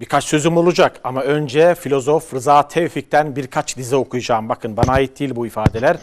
Birkaç sözüm olacak ama önce filozof Rıza Tevfik'ten birkaç dize okuyacağım. Bakın bana ait değil bu ifadeler.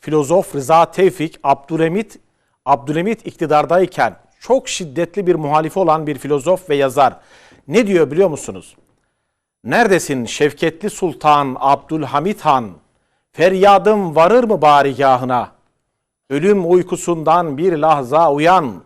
Filozof Rıza Tevfik, Abdülhamit, Abdülhamit iktidardayken çok şiddetli bir muhalifi olan bir filozof ve yazar. Ne diyor biliyor musunuz? Neredesin Şevketli Sultan Abdülhamit Han? Feryadım varır mı barigahına? Ölüm uykusundan bir lahza uyan.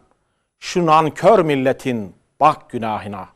Şu nankör milletin bak günahına.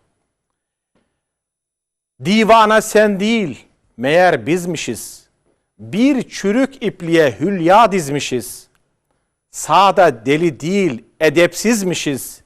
Divana sen değil, meğer bizmişiz. Bir çürük ipliğe hülya dizmişiz. Sağda deli değil, edepsizmişiz.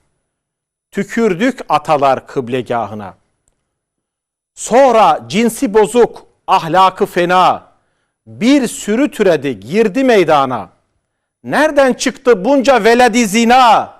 Tükürdük atalar kıblegahına. Sonra cinsi bozuk, ahlakı fena. Bir sürü türedi, girdi meydana. Nereden çıktı bunca veledi zina?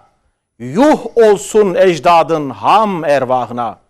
Yuh olsun ecdadın ham ervahına.''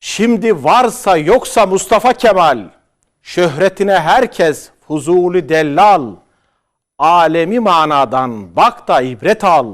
Şimdi varsa yoksa Mustafa Kemal, şöhretine herkes fuzuli dellal, alemi manadan bak da ibret al,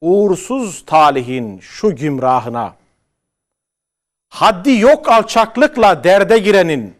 uğursuz talihin şu gümrahına. Haddi yok alçaklıkla derde girenin,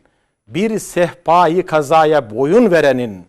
bir sehpayı kazaya boyun verenin,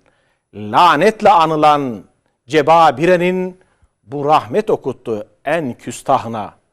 lanetle anılan cebabirenin, bu rahmet okuttu en küstahına.''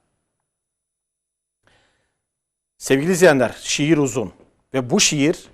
Sevgili izleyenler, şiir uzun ve bu şiir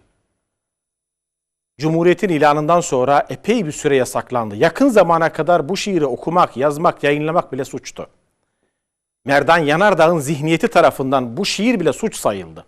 Cumhuriyet'in ilanından sonra epey bir süre yasaklandı. Yakın zamana kadar bu şiiri okumak, yazmak, yayınlamak bile suçtu. Merdan Yanardağ'ın zihniyeti tarafından bu şiir bile suç sayıldı.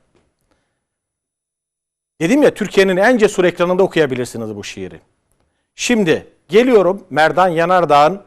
Dedim ya Türkiye'nin en cesur ekranında okuyabilirsiniz bu şiiri. Şimdi geliyorum Merdan Yanardağ'ın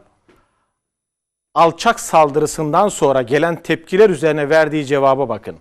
alçak saldırısından sonra gelen tepkiler üzerine verdiği cevaba bakın.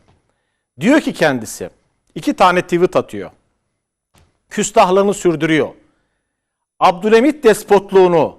Diyor ki kendisi, iki tane tweet atıyor. Küstahlığını sürdürüyor. Abdülhamit despotluğunu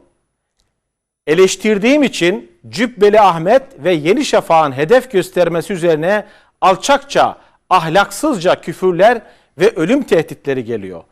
eleştirdiğim için Cübbeli Ahmet ve Yeni Şafak'ın hedef göstermesi üzerine alçakça, ahlaksızca küfürler ve ölüm tehditleri geliyor.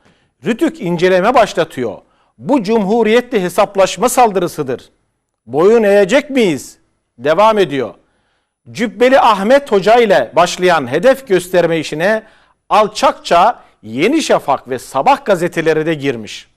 Rütük inceleme başlatıyor. Bu cumhuriyetle hesaplaşma saldırısıdır. Boyun eğecek miyiz? Devam ediyor. Cübbeli Ahmet Hoca ile başlayan hedef gösterme işine alçakça Yeni Şafak ve Sabah gazeteleri de girmiş.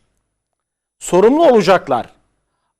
Sorumlu olacaklar.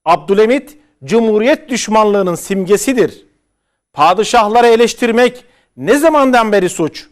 Abdülhamit Cumhuriyet düşmanlığının simgesidir. Padişahları eleştirmek ne zamandan beri suç?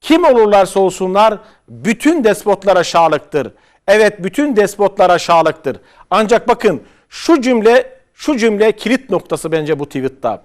Kim olurlarsa olsunlar bütün despotlar aşağılıktır. Evet bütün despotlar aşağılıktır. Ancak bakın şu cümle şu cümle kilit noktası bence bu tweette.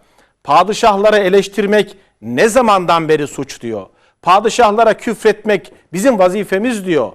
Padişahları eleştirmek ne zamandan beri suç diyor. Padişahlara küfretmek bizim vazifemiz diyor.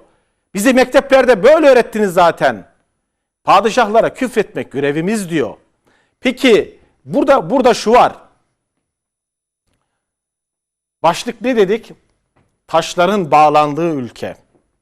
Bizi mekteplerde böyle öğrettiniz zaten. Padişahlara küfretmek görevimiz diyor. Peki burada burada şu var. Başlık ne dedik? Taşların bağlandığı ülke.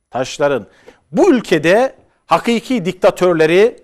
Taşların. Bu ülkede hakiki diktatörleri,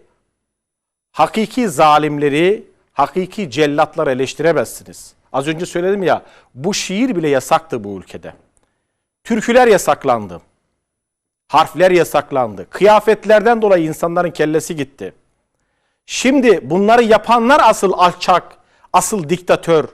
hakiki zalimleri, hakiki cellatlar eleştiremezsiniz. Az önce söyledim ya bu şiir bile yasaktı bu ülkede. Türküler yasaklandı. Harfler yasaklandı. Kıyafetlerden dolayı insanların kellesi gitti. Şimdi bunları yapanlar asıl alçak, asıl diktatör.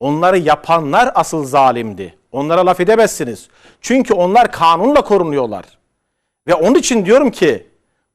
Onları yapanlar asıl zalimdi. Onlara laf edemezsiniz. Çünkü onlar kanunla korunuyorlar. Ve onun için diyorum ki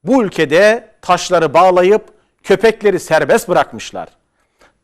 bu ülkede taşları bağlayıp köpekleri serbest bırakmışlar.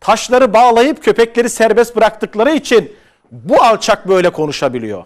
Taşları bağlayıp köpekleri serbest bıraktıkları için bu alçak böyle konuşabiliyor.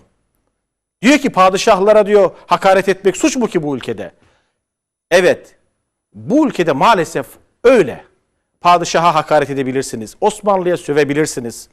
Diyor ki padişahlara diyor hakaret etmek suç mu ki bu ülkede? Evet. Bu ülkede maalesef öyle. Padişaha hakaret edebilirsiniz. Osmanlı'ya sövebilirsiniz.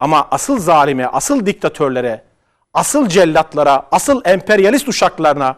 Ama asıl zalime, asıl diktatörlere, asıl cellatlara, asıl emperyalist uşaklarına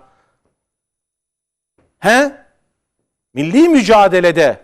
he? Milli mücadelede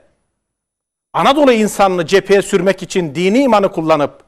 Anadolu insanını cepheye sürmek için dini imanı kullanıp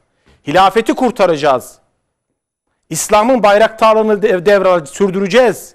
hilafeti kurtaracağız. İslam'ın bayraktarlığını devre sürdüreceğiz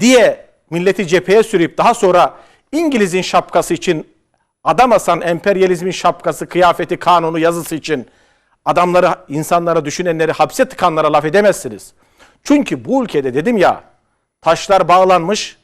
diye milleti cepheye sürüp daha sonra İngiliz'in şapkası için adam asan emperyalizmin şapkası, kıyafeti, kanunu, yazısı için adamları, insanlara, düşünenleri hapse tıkanlara laf edemezsiniz. Çünkü bu ülkede dedim ya taşlar bağlanmış,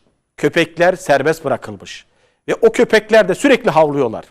köpekler serbest bırakılmış. Ve o köpekler de sürekli havlıyorlar.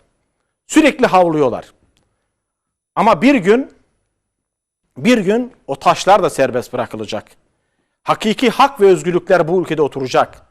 Sürekli havlıyorlar. Ama bir gün bir gün o taşlar da serbest bırakılacak. Hakiki hak ve özgürlükler bu ülkede oturacak.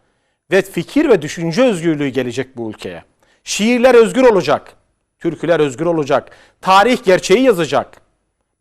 Ve fikir ve düşünce özgürlüğü gelecek bu ülkeye. Şiirler özgür olacak. Türküler özgür olacak. Tarih gerçeği yazacak.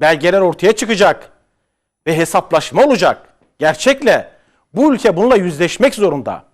Belgeler ortaya çıkacak. Ve hesaplaşma olacak. Gerçekle. Bu ülke bununla yüzleşmek zorunda.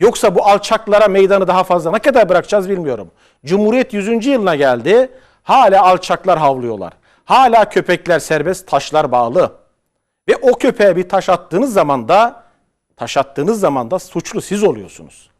Yoksa bu alçaklara meydanı daha fazla ne kadar bırakacağız bilmiyorum. Cumhuriyet 100. yılına geldi. Hala alçaklar havlıyorlar. Hala köpekler serbest, taşlar bağlı. Ve o köpeğe bir taş attığınız zaman da taş attığınız zaman da suçlu siz oluyorsunuz.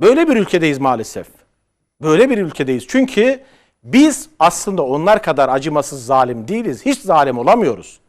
Böyle bir ülkedeyiz maalesef. Böyle bir ülkedeyiz. Çünkü biz aslında onlar kadar acımasız zalim değiliz. Hiç zalim olamıyoruz.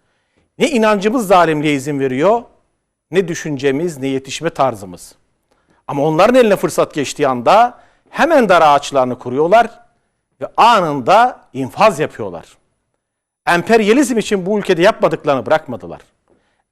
Ne inancımız zalimliğe izin veriyor, ne düşüncemiz, ne yetişme tarzımız. Ama onların eline fırsat geçtiği anda hemen dar ağaçlarını kuruyorlar ve anında infaz yapıyorlar. Emperyalizm için bu ülkede yapmadıklarını bırakmadılar.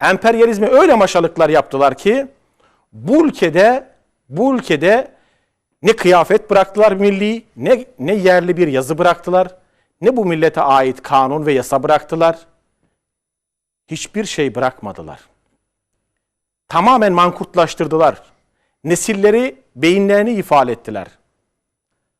Emperyalizme öyle maşalıklar yaptılar ki bu ülkede bu ülkede ne kıyafet bıraktılar milli, ne, ne yerli bir yazı bıraktılar, ne bu millete ait kanun ve yasa bıraktılar. Hiçbir şey bırakmadılar. Tamamen mankurtlaştırdılar. Nesilleri, beyinlerini ifade ettiler.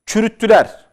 Çürüttüler.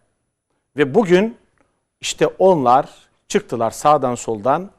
Ve bugün işte onlar çıktılar sağdan soldan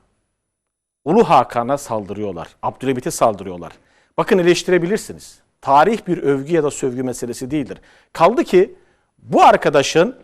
Ulu Hakan'a saldırıyorlar. Abdülhamit'e saldırıyorlar. Bakın eleştirebilirsiniz. Tarih bir övgü ya da sövgü meselesi değildir. Kaldı ki bu arkadaşın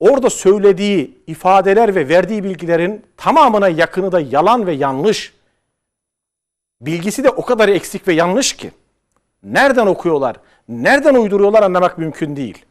orada söylediği ifadeler ve verdiği bilgilerin tamamına yakını da yalan ve yanlış. Bilgisi de o kadar eksik ve yanlış ki. Nereden okuyorlar, nereden uyduruyorlar anlamak mümkün değil.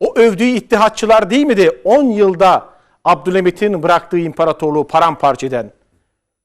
O övdüğü ittihatçılar değil miydi 10 yılda Abdülhamit'in bıraktığı imparatorluğu paramparça eden?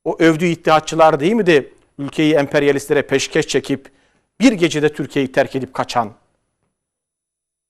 O övdüğü ittihatçılar değil miydi ülkeyi emperyalistlere peşkeş çekip bir gecede Türkiye'yi terk edip kaçan?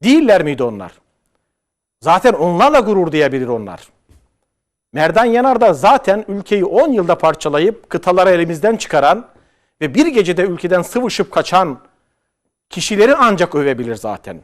Değiller miydi onlar? Zaten onlarla gurur diyebilir onlar. Merdan Yanar da zaten ülkeyi 10 yılda parçalayıp kıtaları elimizden çıkaran ve bir gecede ülkeden sıvışıp kaçan kişileri ancak övebilir zaten.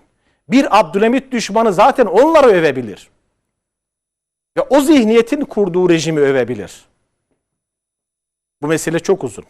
Bir Abdülhamit düşmanı zaten onları övebilir. Ve o zihniyetin kurduğu rejimi övebilir. Bu mesele çok uzun.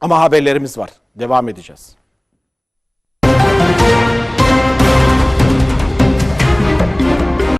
Ama haberlerimiz var. Devam edeceğiz.